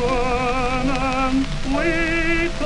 Bowen with a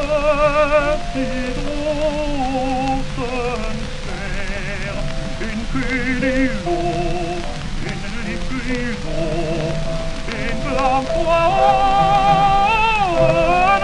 bit open fair in Pilio, in Liprivo, in Blancoan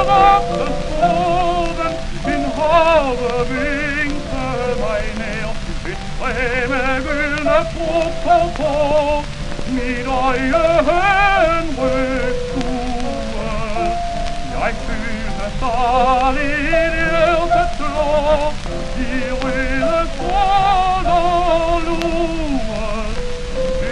of Athens Bowen, in Harvardington, my nail, in Flamegrilla, pop, pop, pop, sol.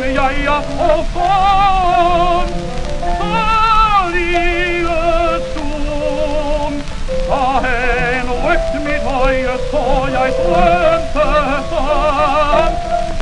Er på form. Salige storm, da hen rykt mitt øye så jeg drømte sann.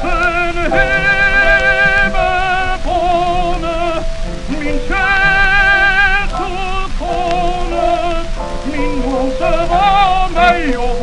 En himmelbåne, min kjæreste min mose var meg og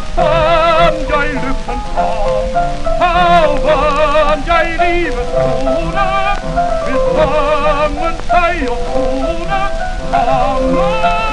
fram, jeg lyftens arm. Havren, jeg livets krone, vil drømmen sejrkrone. Amen.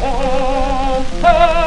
Oh, oh, oh,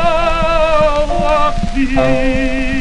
oh,